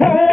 ఎలా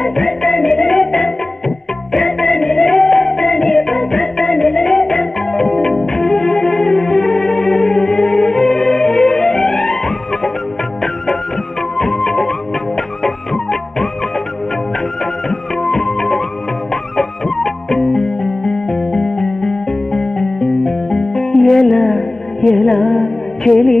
ఎలా చెలి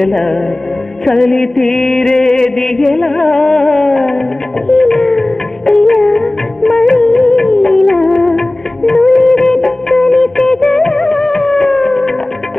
ఎలా? చలి తీరేది ఎలా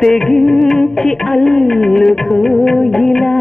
తెగించి అల్లుకో ఇలా.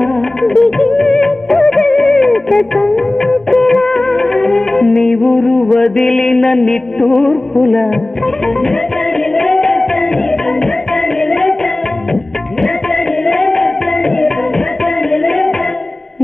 నీవురు వదిలిన నిట్టూర్పుల?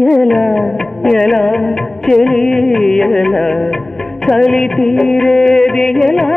ఎలా ఎలా చెలి ఎలా చలి తీరేది ఎలా?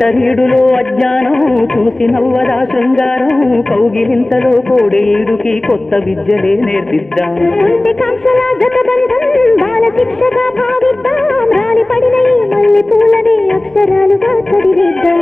ఒంటరిడులో అజ్ఞానం చూసి నవ్వరా శృంగారం కౌగిలింతలో కోడేయుడికి కొత్త విద్యలే నేర్పిద్దాం. ఉంటే కాంక్షల గతబంధం బాల శిక్షగా భావిద్దాం రాలి పడిన ఈ మల్లె పూలని అక్షరాలుగా చదివిద్దాం.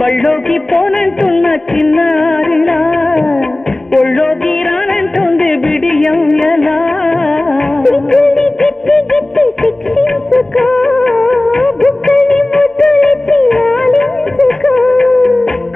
బళ్ళోకి పోనంటున్న చిన్నారిలా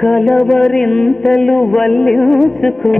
కలవరింతలు వల్లించుకో.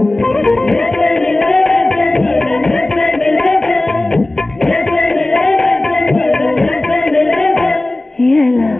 ఎలా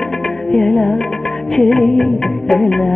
ఎలా చెలి ఎలా.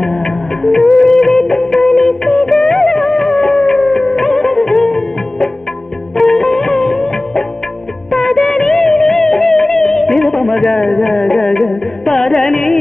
పదని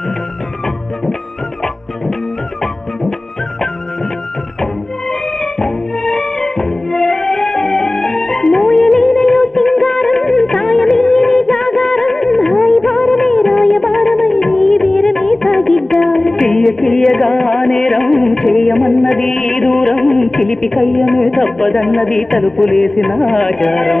తీయ తీయగా నేరం చేయమన్నది దూరం చిలిపి కయ్యమే తప్పదన్నది తలుపులేసిన ఆచారం.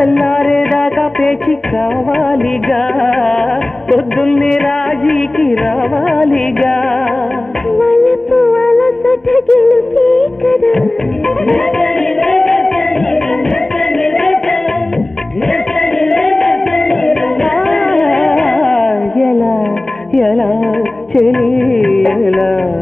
చల్లారేదాకా పేచి కావాలిగా పొద్దున్నే రాజీకి రావాలిగా. వలపు అలసట గెలుపే కదా. ఎలా చెలి ఎలా?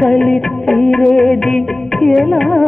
చలి తీరేది ఎలా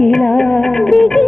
ఇలా.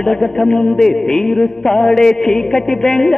అడగక ముందే తీరుస్తాడే చీకటి బెంగ.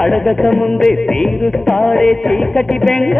అడగక ముందే తీరుస్తాడే చీకటి బెంగ.